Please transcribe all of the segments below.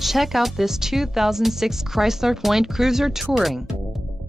Check out this 2006 Chrysler PT Cruiser Touring.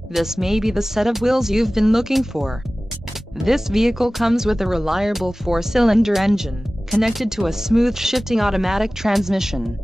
This may be the set of wheels you've been looking for. This vehicle comes with a reliable four-cylinder engine, connected to a smooth shifting automatic transmission.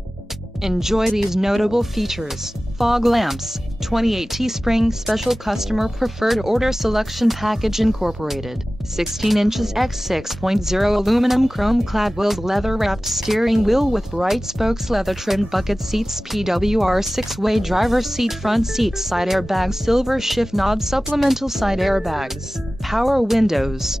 Enjoy these notable features, fog lamps, 28 Teespring Special Customer Preferred Order Selection Package Incorporated, 16 inches x 6.0 aluminum chrome clad wheels leather wrapped steering wheel with bright spokes leather trimmed bucket seats PWR 6-way driver seat front seat side airbags silver shift knob supplemental side airbags, power windows,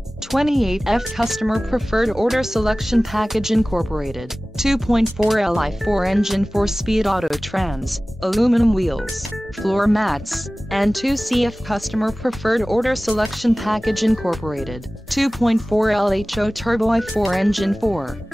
28F Customer Preferred Order Selection Package Incorporated, 2.4 Li4 engine 4-speed auto trans, aluminum wheels, floor mats, and 2CF Customer Preferred Order Selection Package Incorporated, 2.4 LHO Turbo i4 engine 4.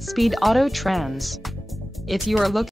Speed Auto Trans. If you are looking